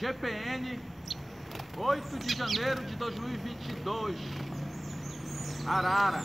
GPN, 8 de janeiro de 2022. Arara.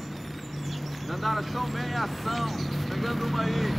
Dandara Showman em ação. Pegando uma aí.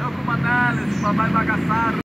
Eu com uma análise, papai bagaçado.